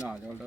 না জলটা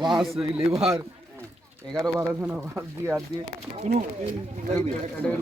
বাঁশ লেবার এগারো বারোশো না বাঁশ দিয়ে আর দিয়ে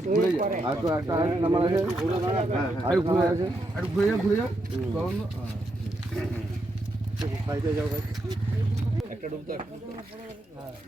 ঘুরে যায় আর তো একটা নাম্বার আছে। আর ঘুরে আছে আর ঘুরে যা ঘুরে যা। তখন একটা ডুব তো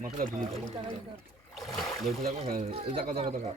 মাথাটা ধুয়ে দাও লইতে থাকো হ্যাঁ এই দেখা দেখা দেখা।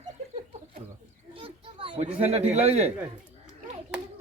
পজিশনটা ঠিক লাগছে?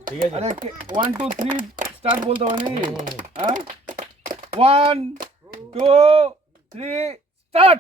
ঠিক আছে। আরে ওয়ান টু থ্রি স্টার্ট বলতে হবে নাকি? হ্যাঁ? One two three start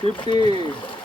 Ти-ти!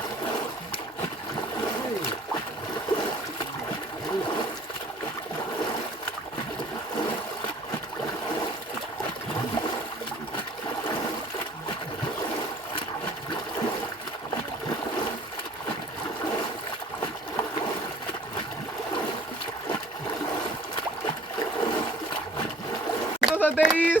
Fifty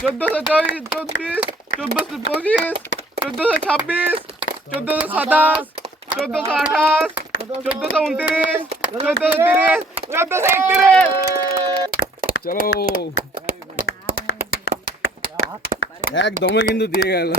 চোদ্দশো তেইশ চোদ্দশো চব্বিশ চব্বিশ চোদ্দশো পঁচিশ চোদ্দশো ছাব্বিশ চোদ্দশো সাতাশ চোদ্দশো আঠাশ চোদ্দশো উনত্রিশ চোদ্দশো তিরিশ চোদ্দশো একত্রিশ চলো একদমে কিন্তু দিয়ে গেল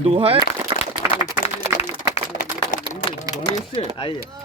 দু হয় জমি এসছে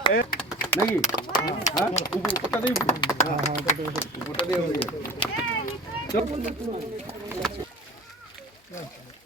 এ, নাকি? হ্যাঁ? উপর- উপরটা দিয়ে উপরটা দিয়ে হয়ে গেছে।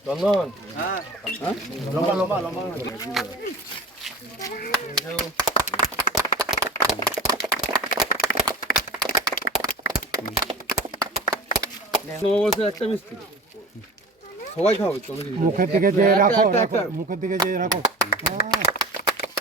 চন্দন। হ্যাঁ লম্বা লম্বা লম্বা নববর্ষের একটা মিষ্টি। সবাই খাবে তুমি মুখের দিকে যে রাখো একটা, মুখের দিকে যে রাখো।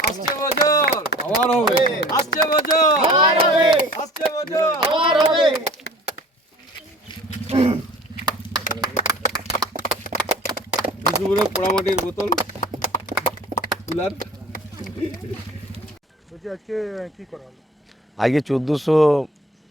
আসছে বছর আবার হবে। আসছে বছর আসছে বছর বিষ্ণুপুরের পোড়ামাটির বোতল কুলার। বলছি আজকে কি করা হলো? আজকে চোদ্দোশো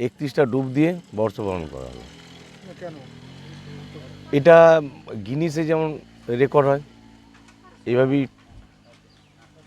একত্রিশটা ডুব দিয়ে বর্ষবরণ করা হলো। কেন? এটা গিনিসে যেমন রেকর্ড হয় এভাবেই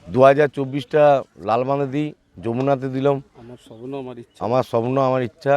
দু হাজার চব্বিশটা লালবাঁধে দিই যমুনাতে দিলাম। আমার স্বপ্ন আমার ইচ্ছা। আমার স্বপ্ন আমার ইচ্ছা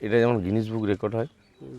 এটা যেমন গিনিস বুক রেকর্ড হয়।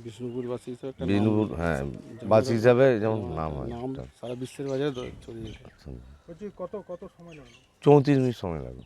বিষ্ণুপুরবাসী হিসেবে বিষ্ণুপুর হ্যাঁ বাস হিসাবে যেমন নাম হয় সারা বিশ্বের বাজারে। বলছি কত কত সময় লাগল? চৌত্রিশ মিনিট সময় লাগে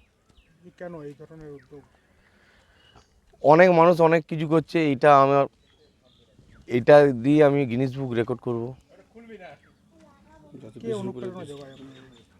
এই কেন এই ধরনের উদ্যোগ? অনেক মানুষ অনেক কিছু করছে এটা আমার এটা দিয়ে আমি গিনিস বুক রেকর্ড করব।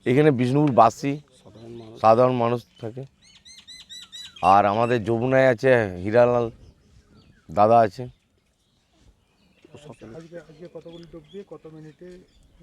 এখানে বিষ্ণুপুর বাসী সাধারণ মানুষ থাকে। আর আমাদের যমুনায় আছে হীরালাল দাদা আছে। আজকে আজকে কতগুলি ডুব দিয়ে কত মিনিটে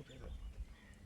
উঠে গেল?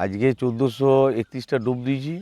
আজকে চোদ্দোশো একত্রিশটা ডুব দিয়েছি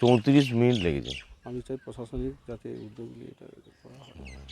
চৌত্রিশ মিনিট লেগেছে। আমি চাই প্রশাসনিক যাতে উদ্যোগ নিয়ে এটা করা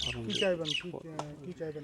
আরও কি চাইবেন? কি কি চাইবেন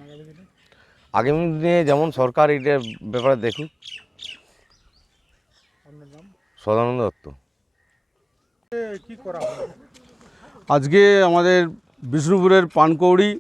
আগামী দিনে যেমন সরকার এটার ব্যাপারে দেখুক সদানন্দ দত্ত। আজকে আমাদের বিষ্ণুপুরের পানকৌড়ি,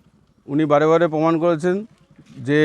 উনি বারে বারে প্রমাণ করেছেন যে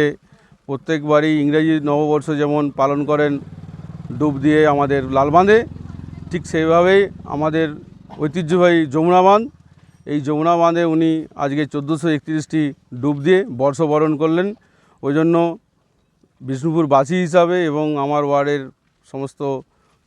প্রত্যেকবারই ইংরেজি নববর্ষ যেমন পালন করেন, ডুব দিয়ে আমাদের লালবাঁধে ঠিক সেইভাবেই আমাদের ঐতিহ্যবাহী যমুনা বাঁধ, এই যমুনা বাঁধে উনি আজকে চোদ্দোশো একত্রিশটি ডুব দিয়ে বর্ষবরণ করলেন। ওই জন্য বিষ্ণুপুরবাসী হিসাবে এবং আমার ওয়ার্ডের সমস্ত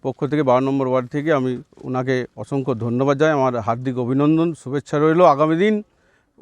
পক্ষ থেকে বারো নম্বর ওয়ার্ড থেকে আমি ওনাকে অসংখ্য ধন্যবাদ জানাই। আমার হার্দিক অভিনন্দন, শুভেচ্ছা রইল আগামী দিন।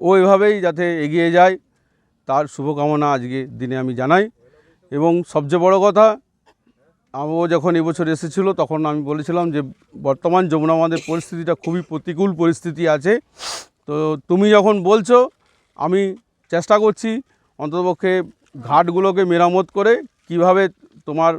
ও এভাবেই যাতে এগিয়ে যায়, তার শুভকামনা আজকে দিনে আমি জানাই। এবং সবচেয়ে বড় কথা ও যখন এবছর এসেছিল, তখন আমি বলেছিলাম যে, বর্তমান যমুনা আমাদের পরিস্থিতিটা খুবই প্রতিকূল পরিস্থিতি আছে। তো তুমি যখন বলছো, আমি চেষ্টা করছি অন্ততপক্ষে ঘাটগুলোকে মেরামত করে কীভাবে তোমার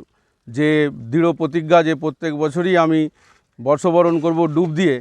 যে দৃঢ় প্রতিজ্ঞা যে প্রত্যেক বছরই আমি বর্ষবরণ করব ডুব দিয়ে,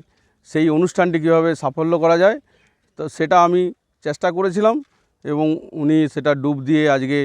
সেই অনুষ্ঠানটি কীভাবে সাফল্য করা যায়, তো সেটা আমি চেষ্টা করেছিলাম এবং উনি সেটা ডুব দিয়ে আজকে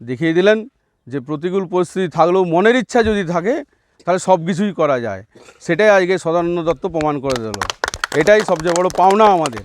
দেখিয়ে দিলেন যে প্রতিকূল পরিস্থিতি থাকলেও মনের ইচ্ছা যদি থাকে, তাহলে সব কিছুই করা যায়। সেটাই আজকে সদানন্দ দত্ত প্রমাণ করে দিল। এটাই সবচেয়ে বড় পাওনা আমাদের,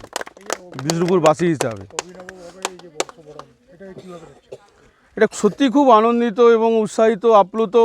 বিষ্ণুপুরবাসী হিসাবে। এটা সত্যি খুব আনন্দিত এবং উৎসাহিত, আপ্লুত।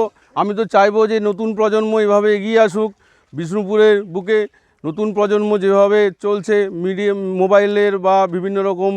আমি তো চাইব যে নতুন প্রজন্ম এভাবে এগিয়ে আসুক। বিষ্ণুপুরের বুকে নতুন প্রজন্ম যেভাবে চলছে, মিডিয়াম, মোবাইলের বা বিভিন্ন রকম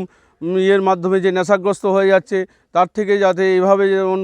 ইয়ের মাধ্যমে যে নেশাগ্রস্ত হয়ে যাচ্ছে, তার থেকে যাতে এভাবে যেমন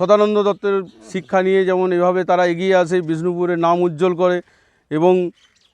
সদানন্দ দত্তের শিক্ষা নিয়ে যেমন এভাবে তারা এগিয়ে আসে বিষ্ণুপুরের নাম উজ্জ্বল করে এবং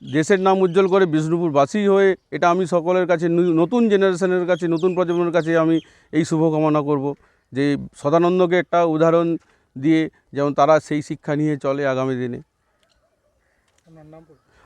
দেশের নাম উজ্জ্বল করে বিষ্ণুপুরবাসী হয়ে, এটা আমি সকলের কাছে নতুন জেনারেশনের কাছে, নতুন প্রজন্মের কাছে আমি এই শুভকামনা করব। যে সদানন্দকে একটা উদাহরণ দিয়ে যেমন তারা সেই শিক্ষা নিয়ে চলে আগামী দিনে।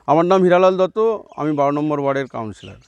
আমার নাম হিরালাল দত্ত আমি বারো নম্বর ওয়ার্ডের কাউন্সিলর